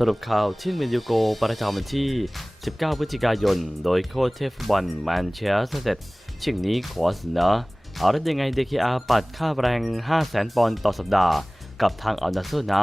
สรุปข่าวที่เมนยูโกประจำวันที่ 19 พฤศจิกายน โดยโค้ชเทฟบอลแมนเชสเตอร์เซตชิงนี้ขอเสนอเอาได้ยังไง DKR ปัดค่าแรง 500,000 ปอนด์ต่อสัปดาห์กับทางอัลนาเซอร์นะ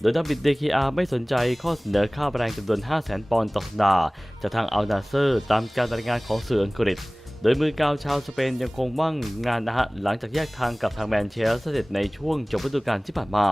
โดยดับบิด DKR ไม่สนใจข้อเสนอค่าแรงจำนวน 500,000 ปอนด์ต่อสัปดาห์จากทางอัลนาเซอร์ตามการรายงานของสื่ออังกฤษ โดยมือกาวชาวสเปนยังคงว่างงานนะฮะหลังจากแยกทางกับทางแมนเชสเตอร์ในช่วงจบฤดูกาลที่ผ่านมา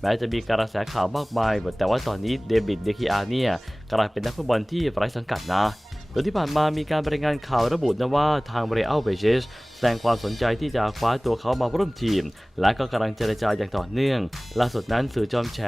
แม้จะมีกระแสข่าวมากมาย แต่ว่าตอนนี้เดวิดเดคิอาเนี่ยกลายเป็นนักฟุตบอลที่ไร้สังกัดนะโดยที่ผ่านมามีการรายงานข่าวระบุนะว่าทางเรอัลเบเจสแสดงความสนใจที่จะคว้าตัวเขามาร่วมทีม และก็กำลังเจรจาอย่างต่อเนื่อง ล่าสุดนั้นสื่อจอมแฉ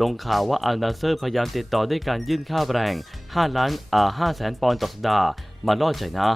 ลงข่าวว่าอัลนาเซอร์พยายามติดต่อด้วยการยื่นค่าแรง 5 ล้านอ่า5แสนปอนด์ต่อสัปดาห์มาล่อใจนะ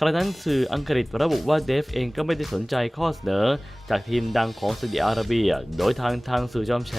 ขณะนั้นสื่ออังกฤษระบุว่าเดฟเองก็ไม่ได้สนใจข้อเสนอ จากทีมดังของซาอุดิอาระเบีย โดยทางทางสื่อจอมแฉ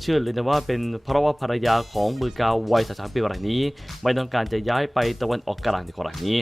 เชื่อเลยนะว่าเป็นเพราะว่าภรรยาของมือกาววัยสามปีรายนี้ ไม่ต้องการจะย้ายไปตะวันออกกลางในครั้งนี้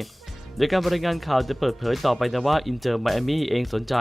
โดยการรายงานข่าวจะเปิดเผยต่อไปนะว่าอินเตอร์ไมอามี่เองสนใจ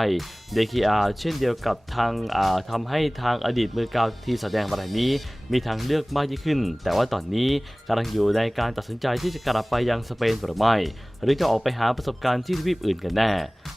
เดคีอาเช่นเดียวกับทางาทำให้ทางอดีตมือกาวที่แสดงรายนี้ มีทางเลือกมากยิ่งขึ้น แต่ว่าตอนนี้กำลังอยู่ในการตัดสินใจที่จะกลับไปยังสเปนหรือไม่ หรือจะออกไปหาประสบการณ์ที่ทวีปอื่นกันแน่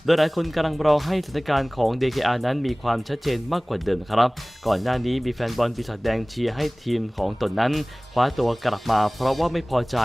โดยหลายคนกำลังรอให้สถานการณ์ของ DKR นั้นมีความชัดเจนมากกว่าเดิมครับ ก่อนหน้านี้มีแฟนบอลปีศาจแดงเชียร์ให้ทีมของตนนั้น คว้าตัวกลับมาเพราะว่าไม่พอใจ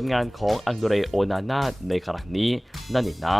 ลงานของอังโดรโอนาน่าในครั้งนี้นั่นเองนะ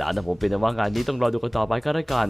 นะแต่ผมเป็นว่างานนี้ต้องรอดูกันต่อไปก็แล้วกัน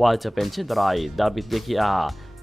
ว่าจะเป็นเช่นไรดาวิดเดคิอา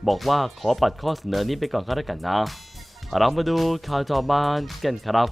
บอกว่าขอปัดข้อเสนอนี้ไปก่อนก็แล้วกันนะ เรามาดูข่าวต่อมากันครับ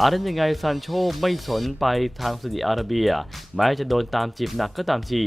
อารันยังไงซานโชไม่สนไปทางซาอุดิอาระเบีย แม้จะโดนตามจีบหนักก็ตามที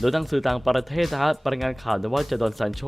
โดยทางสื่อต่างประเทศนะฮะรายงานข่าวนะว่าจะโดนซานโช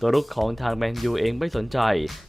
ตัวรุกของทางแมนยูเองไม่สนใจ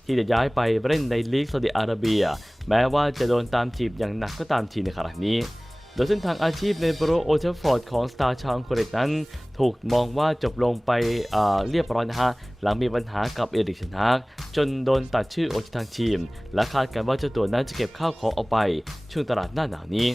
ที่จะย้ายไปเล่นในลีกซาอุดิอาระเบีย แม้ว่าจะโดนตามจีบอย่างหนักก็ตามทีในขณะนี้โดยเส้นทางอาชีพในโบรโอเทฟอร์ดของสตาร์ชาวอังกฤษนั้น ถูกมองว่าจบลงไปเรียบร้อยนะฮะ หลังมีปัญหากับเอริกชนฮากจนโดนตัดชื่อออกจากทางทีม และคาดกันว่าเจ้าตัวนั้นจะเก็บข้าวของออกไป ช่วงตลาดหน้าหนาวนี้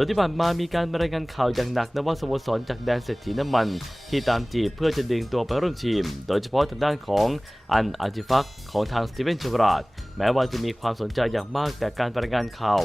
ดยที่ผ่านมามีการรายงานข่าวอย่างหนักนะว่าสโมสรจากแดนเศรษฐีน้ำมัน ที่ตามจีบเพื่อจะดึงตัวไปร่วมทีม โดยเฉพาะทางด้านของอันอาจิฟักของทางสตีเวนชูบราดแม้ว่าจะมีความสนใจอย่างมากแต่การรายงานข่าว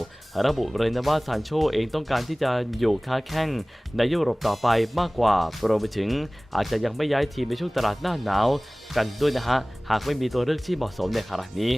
ระบุเลยนะว่าซานโชเองต้องการที่จะอยู่ค้าแข้งในยุโรปต่อไปมากกว่ารวมไปถึง อาจจะยังไม่ย้ายทีมในช่วงตลาดหน้าหนาว กันด้วยนะฮะหากไม่มีตัวเลือกที่เหมาะสมในขณะนี้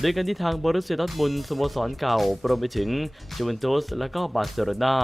โดยกันที่ทางบรุสเซียดอทมุนสโมสรเก่ารวมไปถึงจูเวนตุสและก็บาร์เซโลนา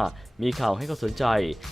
มีข่าวให้เขาสนใจ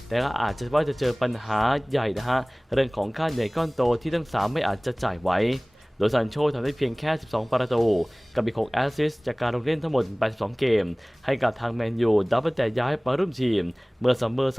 แต่ก็อาจจะว่าจะเจอปัญหาใหญ่นะฮะ เรื่องของค่าเหนื่อยก้อนโตที่ทั้ง 3 ไม่อาจจะจ่ายไหวโดยซานโชทำได้เพียงแค่ 12 ประตู กับอีก 6 แอสซิสต์จากการลงเล่นทั้งหมด 82 เกม ให้กับทางแมนยู ดับแต่ย้ายมาร่วมทีม เมื่อซัมเมอร์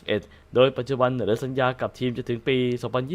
2021 โดยปัจจุบันเหลือสัญญากับทีมจะถึงปี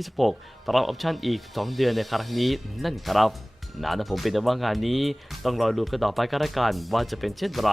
2026 พร้อมออปชั่นอีก 2 เดือนในครั้งนี้นั่นครับ นะนะผมเป็นแต่ว่างานนี้ต้องรอดูกันต่อไปก็แล้วกันว่าจะเป็นเช่นไร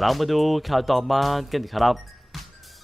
เรามาดูข่าวต่อมากันครับ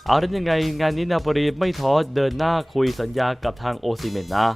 เอาได้ยังไงงานนี้นาโปลีไม่ท้อเดินหน้าคุยสัญญากับทางโอซิเมนนะ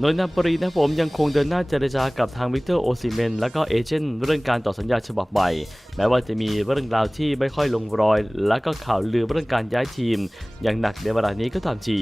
โดยนาโปลีนะผมยังคงเดินหน้าเจรจากับทางวิกเตอร์โอซิเมนและก็เอเจนต์เรื่องการต่อสัญญาฉบับใหม่แม้ว่าจะมีเรื่องราวที่ไม่ค่อยลงรอย และก็ข่าวลือเรื่องการย้ายทีม อย่างหนักในเวลานี้ก็ตามที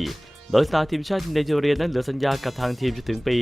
โดยสตาร์ทีมชาติไนจีเรียนั้นเหลือสัญญากับทางทีมจนถึงปี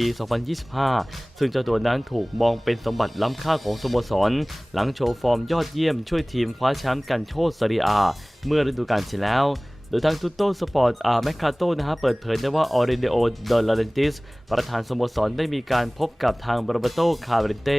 2025 ซึ่งเจ้าตัวนั้นถูกมองเป็นสมบัติล้ำค่าของสโมสร หลังโชว์ฟอร์มยอดเยี่ยมช่วยทีมคว้าแชมป์กันโชตซาริอา เมื่อฤดูกาลที่แล้ว โดยทางทูโต้สปอร์ตอาแมคคาโตนะฮะเปิดเผยได้ว่าออเรเดโอเดลาเรนติสประธานสโมสรได้มีการพบกับทางโรเบโตคาร์เรนเต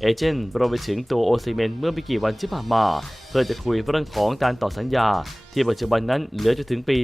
เอเจนต์รวมไปถึงตัวโอซิเมนเมื่อไม่กี่วันที่ผ่านมา เพื่อจะคุยเรื่องของการต่อสัญญา ที่ปัจจุบันนั้นเหลือจนถึงปี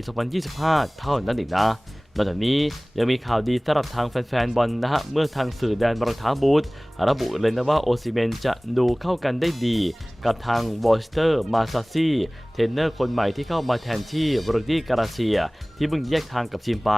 2025 เท่านั้นเองนะ นอกจากนี้ยังมีข่าวดีสำหรับทางแฟนๆบอลนะฮะเมื่อทางสื่อแดนบรองท้าบูธระบุเลยนะว่าโอซิเมนจะดูเข้ากันได้ดี กับทางวอลสเตอร์มาซาซี่เทรนเนอร์คนใหม่ที่เข้ามาแทนที่บรูดี้การาเซีย ที่เพิ่งแยกทางกับทีมไป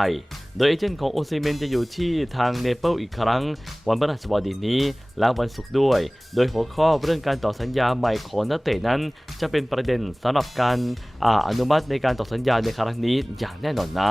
โดยเอเจนต์ของโอซิเมนจะอยู่ที่ทางเนเปิลอีกครั้ง วันพฤหัสบดีนี้และวันศุกร์ด้วย โดยหัวข้อเรื่องการต่อสัญญาใหม่ของนักเตะนั้น จะเป็นประเด็นสำหรับการอาอนุมัติในการต่อสัญญาในครั้งนี้อย่างแน่นอนนะ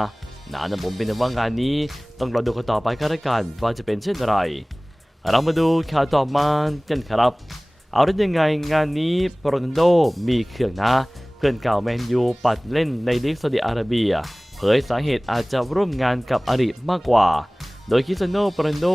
นะนะผมเป็นแต่ว่างานนี้ ต้องรอดูกันต่อไปก็แล้วกันว่าจะเป็นเช่นไร เรามาดูข่าวต่อมากันครับ เอาได้ยังไงงานนี้โรนัลโดมีเครื่องนะ เพื่อนเก่าแมนยูปัดเล่นในลีกซาอุดิอาระเบีย เผยสาเหตุอาจจะร่วมงานกับอริมากกว่าโดยคิสโนโรนัลโด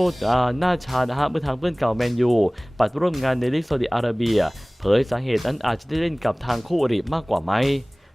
หน้าชานะฮะเมื่อทางเพื่อนเก่าแมนยู ปัดร่วมงานในลีกซาอุดิอาระเบีย เผยสาเหตุนั้นอาจจะได้เล่นกับทางคู่อริมากกว่าไหม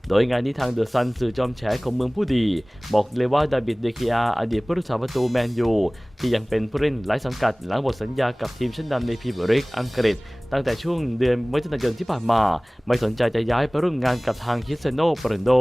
โดยงานนี้ทางเดอะซันสื่อจอมแฉของเมืองผู้ดี บอกเลยว่าดาบิดเดคิอาอดีตผู้รักษาประตูแมนยู ที่ยังเป็นผู้เล่นไร้สังกัดหลังหมดสัญญากับทีมชั้นนำในพรีเมียร์ลีกอังกฤษ ตั้งแต่ช่วงเดือนมิถุนายนที่ผ่านมา ไม่สนใจจะย้ายไปร่วมงานกับทางคิสเตียโนโรนัลโด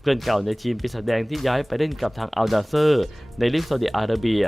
เพื่อนเก่าในทีมปีศาจแดงที่ย้ายไปเล่นกับทางอัลดาเซอร์ ในลีกซาอุดิอาระเบีย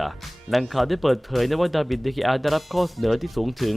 แหล่งข่าวได้เปิดเผยนะว่าดาบิดเดคิอาได้รับข้อเสนอที่สูงถึง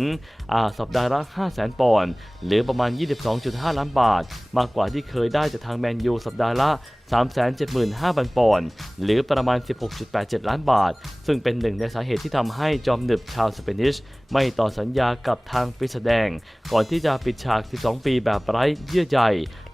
อาสัปดาห์ละ 5 0 0 0 0 0 ปอนด์หรือประมาณ 22.5 ล้านบาท มากกว่าที่เคยได้จากทางแมนยูสัปดาห์ละ375,000 ปอนด์หรือประมาณ 16.87 ล้านบาท ซึ่งเป็นหนึ่งในสาเหตุที่ทำให้จอมหนึบชาวสเปนิช ไม่ต่อสัญญากับทางปีศาจแดง ก่อนที่จะปิดฉาก 12 ปีแบบไร้เยื่อใย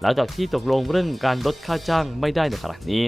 หลังจากที่ตกลงเรื่องการลดค่าจ้างไม่ได้ในขณะนี้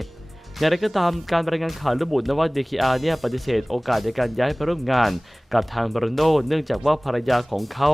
อย่างไรก็ตามการรายงานข่าวระบุนะว่าเดคิอาเนี่ยปฏิเสธโอกาสในการย้ายไปร่วมงาน กับทางบรนโดเนื่องจากว่าภรรยาของเขา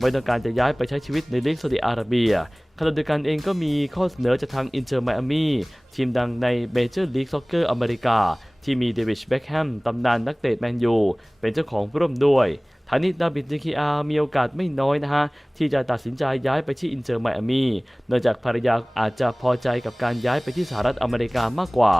ไม่ต้องการจะย้ายไปใช้ชีวิตในลีกซาอุดิอาระเบีย ขณะเดียวกันเองก็มีข้อเสนอจากทางอินเตอร์ไมอามีทีมดังในเมเจอร์ลีกซ็อกเกอร์อเมริกา ที่มีเดวิดเบ็คแฮมตำนานนักเตะแมนยู เป็นเจ้าของร่วมด้วยทานี้ดาบิดเดคิอามีโอกาสไม่น้อยนะฮะ ที่จะตัดสินใจย้ายไปที่อินเตอร์ไมอามีเนื่องจากภรรยาอาจจะพอใจกับการย้ายไปที่สหรัฐอเมริกามากกว่า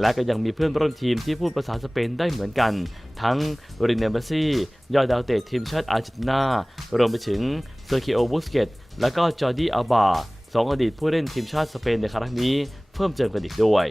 และก็ยังมีเพื่อนร่วมทีมที่พูดภาษาสเปนได้เหมือนกัน ทั้งรินเนเบซี่ยอดดาวเตะทีมชาติอาร์เจนตินารวมไปถึง เซอร์คิโอบุสเกตและก็จอร์ดีอัลบาสองอดีตผู้เล่นทีมชาติสเปนในครั้งนี้เพิ่มเติมกันอีกด้วย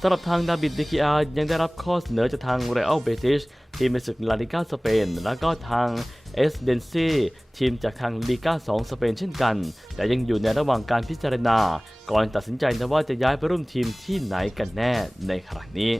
สำหรับทางดาบิดเดคิอายังได้รับข้อเสนอจากทางเรอัลเบติชทีมในศึกลาลิก้าสเปน แล้วก็ทางเอสเดนซีทีมจากทางลีกา2 สเปนเช่นกัน แต่ยังอยู่ในระหว่างการพิจารณา ก่อนตัดสินใจนะว่าจะย้ายไปร่วมทีมที่ไหนกันแน่ในครั้งนี้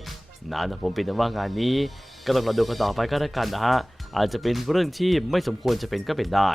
นะนผมเป็นว่างานนี้ก็ต้องรอดูกันต่อไปก็แล้วกันนะฮะ อาจจะเป็นเรื่องที่ไม่สมควรจะเป็นก็เป็นได้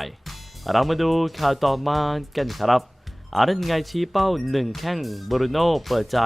เรามาดูข่าวต่อมากันครับ อาร์เรนไงชี้เป้าหนึ่งแข้งบรูโน่เปิดใจ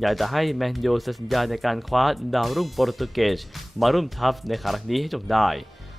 อยากจะให้แมนยูเซ็นสัญญาในการคว้าดาวรุ่งโปรตุเกสมาร่วมทัพในครั้งนี้ให้จงได้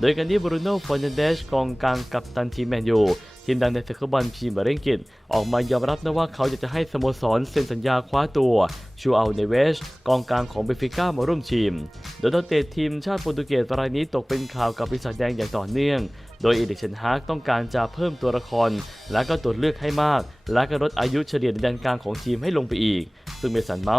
โดยการที่บรูโน่ฟอนเดเดชกองกลางกัปตันทีมแมนยูทีมดังในศึกฟุตบอลพรีเมียร์ลีกอังกฤษออกมายอมรับนะว่าเขาอยากจะให้สโมสรเซ็นสัญญาคว้าตัวชูอัลเนเวชกองกลางของเบฟิก้ามาร่วมทีม โดยนักเตะทีมชาติโปรตุเกสรายนี้ตกเป็นข่าวกับปีศาจแดงอย่างต่อเนื่อง โดยเอเดกเชนฮากต้องการจะเพิ่มตัวละคร และก็ตรวจเลือกให้มาก และก็ลดอายุเฉลี่ยในแดนกลางของทีมให้ลงไปอีก ซึ่งเมสันเมา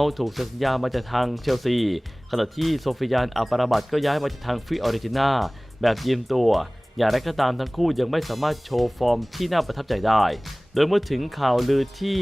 ส์ถูกเซ็นสัญญามาจากทางเชลซีขณะที่โซฟิยานอัปราบัตก็ย้ายมาจากทางฟิออริจินา แบบยืมตัว อย่างไรก็ตามทั้งคู่ยังไม่สามารถโชว์ฟอร์มที่น่าประทับใจได้ โดยเมื่อถึงข่าวลือที่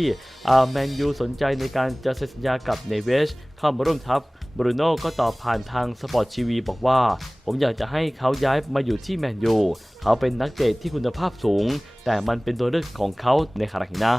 แมนยูสนใจในการจะเซ็นสัญญากับเนเวชเข้ามาร่วมทัพบรูโน่ก็ตอบผ่านทางสปอร์ตทีวีบอกว่า ผมอยากจะให้เขาย้ายมาอยู่ที่แมนยูเขาเป็นนักเตะที่คุณภาพสูง แต่มันเป็นตัวเลือกของเขาในคารั้งนี้นะ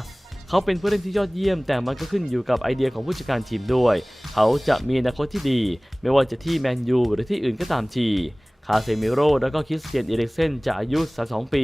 เขาเป็นผู้เล่นที่ยอดเยี่ยม แต่มันก็ขึ้นอยู่กับไอเดียของผู้จัดการทีมด้วย เขาจะมีอนาคตที่ดี ไม่ว่าจะที่แมนยูหรือที่อื่นก็ตามที คาเซมิโร่และก็คริสเตียนอีริกเซนจะอายุ 32 ปี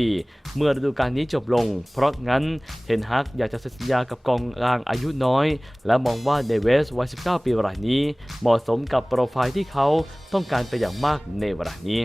เมื่อฤดูกาลนี้จบลง เพราะงั้นเทนฮักอยากจะเซ็นสัญญากับกองกลางอายุน้อย และมองว่าเดเวสวัย 19 ปีรายนี้ เหมาะสมกับโปรไฟล์ที่เขาต้องการไปอย่างมากในเวลานี้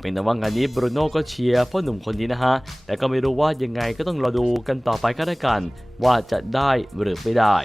เป็นแต่ว่างานนี้บรูโน่ก็เชียร์พ่อหนุ่มคนนี้นะฮะ แต่ก็ไม่รู้ว่ายังไงก็ต้องรอดูกันต่อไปก็ได้กัน ว่าจะได้หรือไม่ได้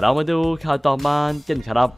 เรามาดูข่าวต่อมากันครับ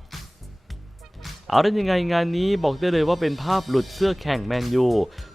เอาได้ยังไงงานนี้บอกได้เลยว่าเป็นภาพหลุดเสื้อแข่งแมนยู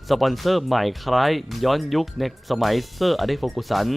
สปอนเซอร์ใหม่คล้ายย้อนยุคในสมัยเซอร์อเดโฟกุสัน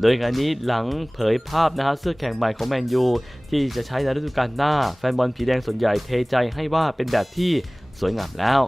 โดยงานนี้หลังเผยภาพนะฮะเสื้อแข่งใหม่ของแมนยูที่จะใช้ในฤดูกาลหน้า แฟนบอลผีแดงส่วนใหญ่เทใจให้ว่าเป็นแบบที่สวยงามแล้ว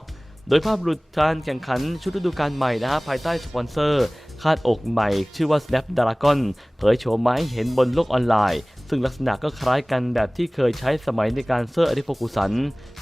โดยภาพหลุดการแข่งขันชุดฤดูกาลใหม่นะฮะภายใต้สปอนเซอร์ คาดอกใหม่ ชื่อว่า Snapdragon เผยโฉมไม้เห็นบนโลกออนไลน์ ซึ่งลักษณะก็คล้ายกันแบบที่เคยใช้สมัยในการเซอร์อดิโฟกุสัน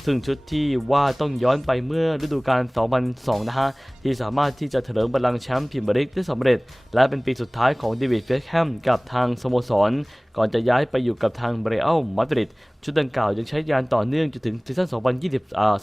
ซึ่งชุดที่ว่าต้องย้อนไปเมื่อฤดูกาล 2002 นะฮะ ที่สามารถที่จะเถลิงบัลลังก์แชมป์พรีเมียร์ลีกได้สำเร็จ และเป็นปีสุดท้ายของเดวิดเฟคแฮมกับทางสโมสร ก่อนจะย้ายไปอยู่กับทางเบรอัลมาดริดชุดดังกล่าวยังใช้ยานต่อเนื่องจนถึงซีซั่น 2020อ่า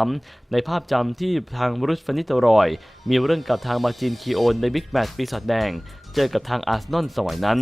2003 ในภาพจำที่ทางบรูซฟานิตรอย มีเรื่องกับทางมาจินคีโอนในบิ๊กแมตช์ปีศาจแดง เจอกับทางอาร์เซนอลสมัยนั้น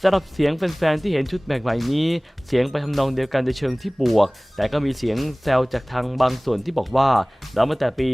สำหรับเสียงแฟนๆที่เห็นชุดแบกใหม่นี้ เสียงไปทำนองเดียวกันในเชิงที่บวก แต่ก็มีเสียงแซวจากทางบางส่วนที่บอกว่าแล้วมาแต่ปี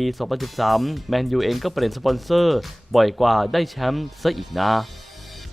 2013 แมนยูเองก็เปลี่ยนสปอนเซอร์ บ่อยกว่าได้แชมป์ซะอีกนะ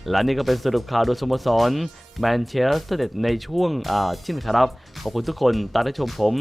และนี่ก็เป็นสรุปข่าวโดยสโมสรแมนเชสเตอร์เดในช่วงอ่าที่นะครับ ขอบคุณทุกคนตามได้ชมผม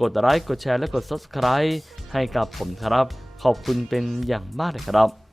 กดไลค์กดแชร์และกด Subscribe ให้กับผมครับ ขอบคุณเป็นอย่างมากเลยครับ